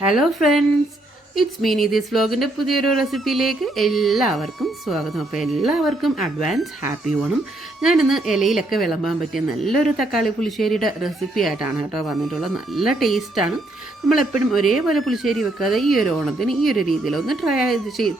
Hello friends it's Meeni this വ്ലോഗിന്റെ പുതിയൊരു റെസിപ്പിയിലേക്ക് എല്ലാവർക്കും സ്വാഗതം. അപ്പോൾ എല്ലാവർക്കും അഡ്വാൻസ് ഹാപ്പി ഓണം. ഞാനിന്ന് ഇലയിലൊക്കെ വിളമ്പാൻ പറ്റിയ നല്ലൊരു തക്കാളി പുളിശ്ശേരിയുടെ റെസിപ്പി ആയിട്ടാണ് കേട്ടോ വന്നിട്ടുള്ളത്. നല്ല ടേസ്റ്റാണ് നമ്മളെപ്പോഴും ഒരേപോലെ പുളിശ്ശേരി വെക്കാതെ ഈ ഒരു ഓണത്തിന് ഈ ഒരു രീതിയിൽ ഒന്ന് ട്രൈ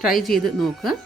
ട്രൈ ചെയ്ത് നോക്കുക.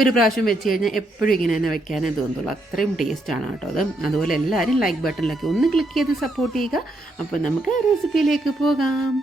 ഒരു പ്രാവശ്യം വെച്ച് കഴിഞ്ഞാൽ എപ്പോഴും ഇങ്ങനെ തന്നെ വെക്കാനേ തോന്നുള്ളൂ അത്രയും ടേസ്റ്റാണ് കേട്ടോ അത്. അതുപോലെ എല്ലാവരും ലൈക്ക് ബട്ടണിലൊക്കെ ഒന്ന് ക്ലിക്ക് ചെയ്ത് സപ്പോർട്ട് ചെയ്യുക. അപ്പോൾ നമുക്ക് റെസിപ്പിയിലേക്ക് പോകാം.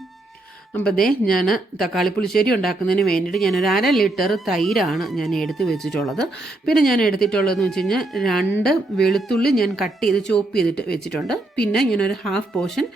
അപ്പോൾ ഞാൻ തക്കാളി പുളിശ്ശേരി ഉണ്ടാക്കുന്നതിന് വേണ്ടിയിട്ട് ഞാനൊരു അര ലിറ്റർ തൈരാണ് ഞാൻ എടുത്ത് വെച്ചിട്ടുള്ളത്. പിന്നെ ഞാൻ എടുത്തിട്ടുള്ളതെന്ന് വെച്ച് കഴിഞ്ഞാൽ രണ്ട് വെളുത്തുള്ളി ഞാൻ കട്ട് ചെയ്ത് ചോപ്പ് ചെയ്തിട്ട് വെച്ചിട്ടുണ്ട്. പിന്നെ ഞാനൊരു ഹാഫ് പോർഷൻ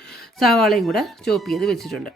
സവാളയും കൂടെ ചോപ്പ് ചെയ്ത് വെച്ചിട്ടുണ്ട്.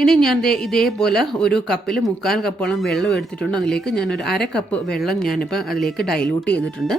ഇനി ഞാൻ ഇതേപോലെ ഒരു കപ്പിൽ മുക്കാൽ കപ്പോളം വെള്ളം എടുത്തിട്ടുണ്ട്. അതിലേക്ക് ഞാനൊരു അര കപ്പ് വെള്ളം ഞാനിപ്പോൾ അതിലേക്ക് ഡൈലൂട്ട് ചെയ്തിട്ടുണ്ട്.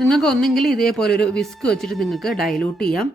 നിങ്ങൾക്ക് ഒന്നെങ്കിൽ ഇതേപോലെ ഒരു വിസ്ക് വെച്ചിട്ട് നിങ്ങൾക്ക് ഡൈലൂട്ട് ചെയ്യാം.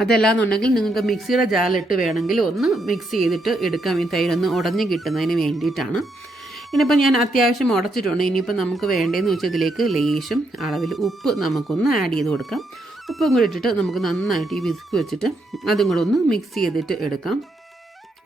അതല്ലാന്നുണ്ടെങ്കിൽ നിങ്ങൾക്ക് മിക്സിയുടെ ജാലിട്ട് വേണമെങ്കിൽ ഒന്ന് മിക്സ് ചെയ്തിട്ട് എടുക്കാം. ഈ തൈരൊന്ന് ഉടഞ്ഞ് കിട്ടുന്നതിന് വേണ്ടിയിട്ടാണ്. ഇനിയിപ്പോൾ ഞാൻ അത്യാവശ്യം ഉടച്ചിട്ടുണ്ട്. ഇനിയിപ്പോൾ നമുക്ക് വേണ്ടതെന്ന് വെച്ചാൽ ഇതിലേക്ക് ലേശം അളവിൽ ഉപ്പ് നമുക്കൊന്ന് ആഡ് ചെയ്ത് കൊടുക്കാം. ഉപ്പും കൂടി ഇട്ടിട്ട് നമുക്ക് നന്നായിട്ട് ഈ വിസ്ക് വെച്ചിട്ട് അതും കൂടെ ഒന്ന് മിക്സ് ചെയ്തിട്ട് എടുക്കാം.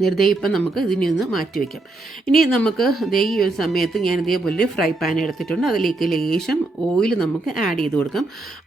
വെറുതെ ഇപ്പം നമുക്ക് ഇതിനെ ഒന്ന് മാറ്റി വയ്ക്കാം. ഇനി നമുക്ക് ദേ ഈ ഒരു സമയത്ത് ഞാൻ ഇതേപോലെ ഫ്രൈ പാൻ എടുത്തിട്ടുണ്ട്. അതിലേക്ക് ലേശം ഓയിൽ നമുക്ക് ആഡ് ചെയ്ത് കൊടുക്കാം.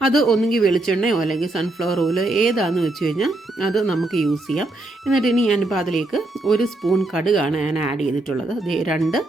അത് ഒന്നുകിൽ വെളിച്ചെണ്ണയോ അല്ലെങ്കിൽ സൺഫ്ലവർ ഓയിൽ ഏതാന്ന് വെച്ച് കഴിഞ്ഞാൽ അത് നമുക്ക് യൂസ് ചെയ്യാം. എന്നിട്ട് ഇനി ഞാനിപ്പോൾ അതിലേക്ക് ഒരു സ്പൂൺ കടുകാണ് ഞാൻ ആഡ് ചെയ്തിട്ടുള്ളത്. രണ്ട്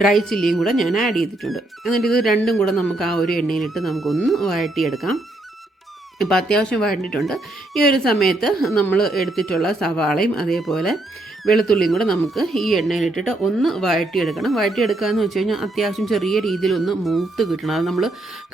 ഡ്രൈ ചില്ലിയും കൂടെ ഞാൻ ആഡ് ചെയ്തിട്ടുണ്ട്. എന്നിട്ട് ഇത് രണ്ടും കൂടെ നമുക്ക് ആ ഒരു എണ്ണയിലിട്ട് നമുക്കൊന്ന് വഴട്ടിയെടുക്കാം ഇപ്പോൾ അത്യാവശ്യം വഴണ്ടിട്ടുണ്ട് ഈ ഒരു സമയത്ത് നമ്മൾ എടുത്തിട്ടുള്ള സവാളയും അതേപോലെ വെളുത്തുള്ളിയും കൂടെ നമുക്ക് ഈ എണ്ണയിലിട്ടിട്ട് ഒന്ന് വഴറ്റിയെടുക്കണം. വഴറ്റിയെടുക്കുക എന്ന് വെച്ച് കഴിഞ്ഞാൽ അത്യാവശ്യം ചെറിയ രീതിയിൽ ഒന്ന് മൂത്ത് കിട്ടണം. അത് നമ്മൾ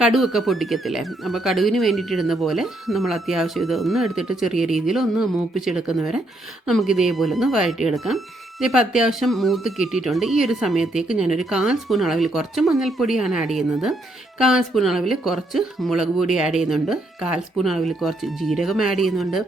കടുവൊക്കെ പൊട്ടിക്കത്തില്ലേ? അപ്പോൾ കടുവിന് വേണ്ടിയിട്ടിടുന്ന പോലെ നമ്മൾ അത്യാവശ്യം ഇത് ഒന്ന് എടുത്തിട്ട് ചെറിയ രീതിയിൽ ഒന്ന് മൂപ്പിച്ചെടുക്കുന്നവരെ നമുക്ക് ഇതേപോലെ ഒന്ന് വഴറ്റിയെടുക്കാം. ഇതിപ്പോൾ അത്യാവശ്യം മൂത്ത് കിട്ടിയിട്ടുണ്ട്. ഈ ഒരു സമയത്തേക്ക് ഞാനൊരു കാൽ സ്പൂൺ അളവിൽ കുറച്ച് മഞ്ഞൾപ്പൊടിയാണ് ആഡ് ചെയ്യുന്നത്. കാൽ സ്പൂൺ അളവിൽ കുറച്ച് മുളക് പൊടി ആഡ് ചെയ്യുന്നുണ്ട്. കാൽ സ്പൂൺ അളവിൽ കുറച്ച് ജീരകം ആഡ് ചെയ്യുന്നുണ്ട്.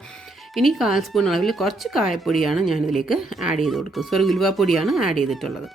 ഇനി കാൽ സ്പൂൺ അളവിൽ കുറച്ച് കായപ്പൊടിയാണ് ഞാനിതിലേക്ക് ആഡ് ചെയ്ത് കൊടുക്കുന്നത് സോറി ഉലുവാപ്പൊടിയാണ് ആഡ് ചെയ്തിട്ടുള്ളത്.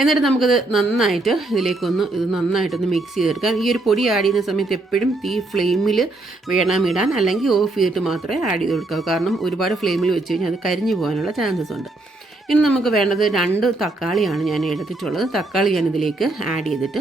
എന്നിട്ട് നമുക്കിത് നന്നായിട്ട് ഇതിലേക്കൊന്ന് ഇത് നന്നായിട്ടൊന്ന് മിക്സ് ചെയ്തെടുക്കാം. ഈ ഒരു പൊടി ആഡ് ചെയ്യുന്ന സമയത്ത് എപ്പോഴും തീ ഫ്ലെയിമിൽ വേണം ഇടാൻ അല്ലെങ്കിൽ ഓഫ് ചെയ്തിട്ട് മാത്രമേ ആഡ് ചെയ്ത് കൊടുക്കാവൂ. കാരണം ഒരുപാട് ഫ്ലെയിമിൽ വെച്ച് കഴിഞ്ഞാൽ അത് കരിഞ്ഞു പോകാനുള്ള ചാൻസസ് ഉണ്ട്. ഇനി നമുക്ക് വേണ്ടത് രണ്ട് തക്കാളിയാണ് ഞാൻ എടുത്തിട്ടുള്ളത്. തക്കാളി ഞാൻ ഇതിലേക്ക് ആഡ് ചെയ്തിട്ട്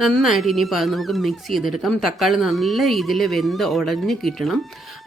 നന്നായിട്ട് ഇനിയിപ്പോൾ അത് നമുക്ക് മിക്സ് ചെയ്തെടുക്കാം. തക്കാളി നല്ല രീതിയിൽ വെന്ത് ഉടഞ്ഞ് കിട്ടണം.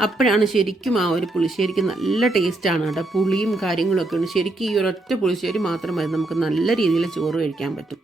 അപ്പോഴാണ് ശരിക്കും ആ ഒരു പുളിശ്ശേരിക്ക് നല്ല ടേസ്റ്റാണ് കേട്ടോ. പുളിയും കാര്യങ്ങളൊക്കെയാണ് ശരിക്കും ഈ ഒരൊറ്റ പുളിശ്ശേരി മാത്രം മതി. നമുക്ക് നല്ല രീതിയിൽ ചോറ് കഴിക്കാൻ പറ്റും.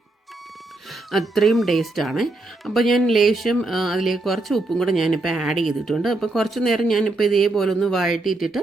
അത്രയും ടേസ്റ്റാണ് അപ്പോൾ ഞാൻ ലേശം അതിലേക്ക് കുറച്ച് ഉപ്പും കൂടെ ഞാനിപ്പോൾ ആഡ് ചെയ്തിട്ടുണ്ട്. അപ്പോൾ കുറച്ച് നേരം ഞാനിപ്പോൾ ഇതേപോലെ ഒന്ന് വഴറ്റിയിട്ടിട്ട്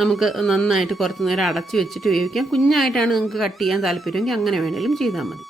നമുക്ക് നന്നായിട്ട് കുറച്ച് നേരം അടച്ചു വെച്ചിട്ട് വേവിക്കാം. കുഞ്ഞായിട്ടാണ് നിങ്ങൾക്ക് കട്ട് ചെയ്യാൻ താല്പര്യമെങ്കിൽ അങ്ങനെ വേണമെങ്കിലും ചെയ്താൽ മതി.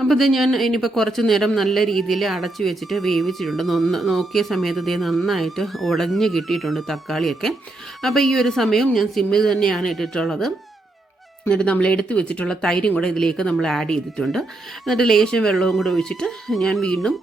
അപ്പോൾ ഇത് ഞാൻ ഇനിയിപ്പോൾ കുറച്ച് നേരം നല്ല രീതിയിൽ അടച്ചു വെച്ചിട്ട് വേവിച്ചിട്ടുണ്ട്. നന്ന നോക്കിയ സമയത്ത് ഇത് നന്നായിട്ട് ഉടഞ്ഞ് കിട്ടിയിട്ടുണ്ട് തക്കാളിയൊക്കെ. അപ്പോൾ ഈ ഒരു സമയം ഞാൻ സിമ്മിൽ തന്നെയാണ് ഇട്ടിട്ടുള്ളത്. എന്നിട്ട് നമ്മൾ എടുത്തു വെച്ചിട്ടുള്ള തൈരും കൂടെ ഇതിലേക്ക് നമ്മൾ ആഡ് ചെയ്തിട്ടുണ്ട്. എന്നിട്ട് ലേശം വെള്ളവും കൂടെ ഒഴിച്ചിട്ട് ഞാൻ വീണ്ടും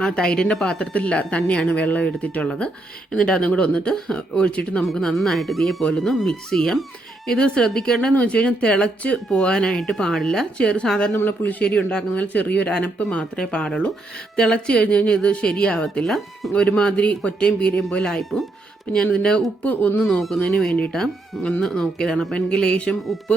ആ തൈരിന്റെ പാത്രത്തിൽ തന്നെയാണ് വെള്ളം എടുത്തിട്ടുള്ളത്. എന്നിട്ട് അതും കൂടെ വന്നിട്ട് ഒഴിച്ചിട്ട് നമുക്ക് നന്നായിട്ട് ഇതേപോലെ ഒന്ന് മിക്സ് ചെയ്യാം. ഇത് ശ്രദ്ധിക്കേണ്ടതെന്ന് വെച്ച് കഴിഞ്ഞാൽ തിളച്ച് പോകാനായിട്ട് പാടില്ല. ചെറു സാധാരണ നമ്മൾ പുളിശ്ശേരി ഉണ്ടാക്കുന്ന പോലെ ചെറിയൊരു അനപ്പ് മാത്രമേ പാടുള്ളൂ. തിളച്ച് കഴിഞ്ഞ് കഴിഞ്ഞാൽ ഇത് ശരിയാവത്തില്ല. ഒരുമാതിരി കൊറ്റയും പീരയും പോലെ ആയിപ്പോവും. അപ്പം ഞാനിതിന്റെ ഉപ്പ് ഒന്ന് നോക്കുന്നതിന് വേണ്ടിയിട്ടാണ് ഒന്ന് നോക്കിയതാണ്. അപ്പോൾ എനിക്ക് ലേശം ഉപ്പ്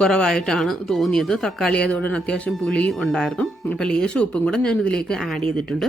കുറവായിട്ടാണ് തോന്നിയത്. തക്കാളി ആയതുകൊണ്ട് അത്യാവശ്യം പുളിയും ഉണ്ടായിരുന്നു. അപ്പോൾ ലേശം ഉപ്പും കൂടെ ഞാനിതിലേക്ക് ആഡ് ചെയ്തിട്ടുണ്ട്.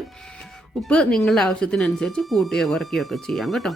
ഉപ്പ് നിങ്ങളുടെ ആവശ്യത്തിനനുസരിച്ച് കൂട്ടുകയോ കുറയ്ക്കുകയോ ഒക്കെ ചെയ്യാം കേട്ടോ.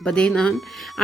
അപ്പോൾ അതേ ഞാൻ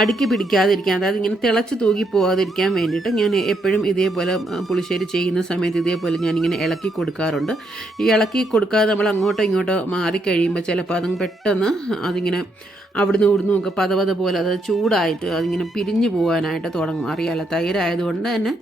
അടുക്കി പിടിക്കാതിരിക്കാൻ അതായത് ഇങ്ങനെ തിളച്ച് തൂകി പോകാതിരിക്കാൻ വേണ്ടിയിട്ട് ഞാൻ എപ്പോഴും ഇതേപോലെ പുളിശ്ശേരി ചെയ്യുന്ന സമയത്ത് ഇതേപോലെ ഞാനിങ്ങനെ ഇളക്കി കൊടുക്കാറുണ്ട്. ഈ ഇളക്കി കൊടുക്കാതെ നമ്മൾ അങ്ങോട്ടോ ഇങ്ങോട്ടോ മാറിക്കഴിയുമ്പോൾ ചിലപ്പോൾ അതും പെട്ടെന്ന് അതിങ്ങനെ അവിടുന്ന് ഇവിടുന്ന് ഒക്കെ പതപത പോലെ അത് ചൂടായിട്ട് അതിങ്ങനെ പിരിഞ്ഞു പോകാനായിട്ട് തുടങ്ങും. അറിയാമല്ലോ തൈരായതുകൊണ്ട് തന്നെ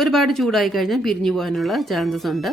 ഒരുപാട് ചൂടായി കഴിഞ്ഞാൽ പിരിഞ്ഞു പോകാനുള്ള ചാൻസസ് ഉണ്ട്.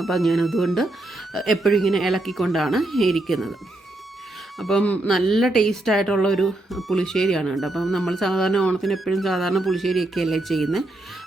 അപ്പോൾ ഞാൻ അതുകൊണ്ട് എപ്പോഴും ഇങ്ങനെ ഇളക്കിക്കൊണ്ടാണ് ഇരിക്കുന്നത്. അപ്പം നല്ല ടേസ്റ്റ് ആയിട്ടുള്ള ഒരു പുളിശ്ശേരിയാണ് കേട്ടോ. അപ്പം നമ്മൾ സാധാരണ ഓണത്തിന് എപ്പോഴും സാധാരണ പുളിശ്ശേരിയൊക്കെയല്ലേ ചെയ്യുന്നത്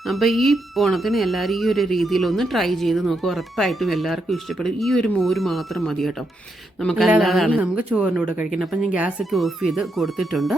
അപ്പോൾ ഈ ഓണത്തിന് എല്ലാവരും ഈ ഒരു രീതിയിലൊന്ന് ട്രൈ ചെയ്ത് നോക്കും. ഉറപ്പായിട്ടും എല്ലാവർക്കും ഇഷ്ടപ്പെടും. ഈ ഒരു മോര് മാത്രം മതി കേട്ടോ. നമുക്ക് അല്ലാതാണ് നമുക്ക് ചോറിന്റെ കൂടെ കഴിക്കണം. അപ്പം ഞാൻ ഗ്യാസൊക്കെ ഓഫ് ചെയ്ത് കൊടുത്തിട്ടുണ്ട്.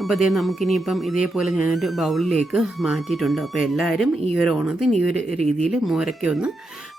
അപ്പോൾ അതേ നമുക്കിനിയിപ്പം ഇതേപോലെ ഞാനൊരു ബൗളിലേക്ക് മാറ്റിയിട്ടുണ്ട്. അപ്പോൾ എല്ലാവരും ഈ ഒരു ഓണത്തിന് ഈ ഒരു രീതിയിൽ മോരൊക്കെ ഒന്ന്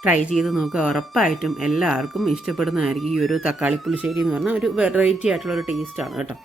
ട്രൈ ചെയ്ത് നോക്കുക ഉറപ്പായിട്ടും എല്ലാവർക്കും ഇഷ്ടപ്പെടുന്നതായിരിക്കും ഈ ഒരു തക്കാളി പുളിശ്ശേരി എന്ന് പറഞ്ഞാൽ ഒരു വെറൈറ്റി ആയിട്ടുള്ള ഒരു ടേസ്റ്റാണ് കേട്ടോ.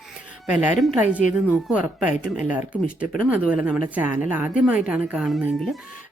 അപ്പോൾ എല്ലാവരും ട്രൈ ചെയ്ത് നോക്കും ഉറപ്പായിട്ടും എല്ലാവർക്കും ഇഷ്ടപ്പെടും. അതുപോലെ നമ്മുടെ ചാനൽ ആദ്യമായിട്ടാണ് കാണുന്നതെങ്കിൽ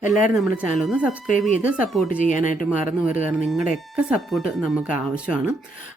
എല്ലാവരും നമ്മുടെ ചാനൽ ഒന്ന് സബ്സ്ക്രൈബ് ചെയ്ത് സപ്പോർട്ട് ചെയ്യാനായിട്ട് മറന്നു വരിക കാരണം നിങ്ങളുടെയൊക്കെ സപ്പോർട്ട് നമുക്ക് ആവശ്യമാണ്.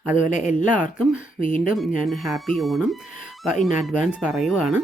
അതുപോലെ എല്ലാവർക്കും വീണ്ടും ഞാൻ ഹാപ്പി ഓണം ഇൻ അഡ്വാൻസ് പറയുവാണ്.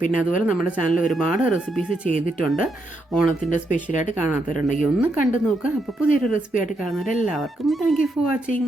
പിന്നെ അതുപോലെ നമ്മുടെ ചാനലിൽ ഒരുപാട് റെസിപ്പീസ് ചെയ്തിട്ടുണ്ട്. ഓണത്തിന്റെ സ്പെഷ്യലായിട്ട് കാണാത്തവരുണ്ടെങ്കിൽ ഒന്ന് കണ്ടു നോക്കുക. അപ്പോൾ പുതിയൊരു റെസിപ്പി ആയിട്ട് കാണുന്നവരെല്ലാവർക്കും താങ്ക് യു ഫോർ വാച്ചിങ്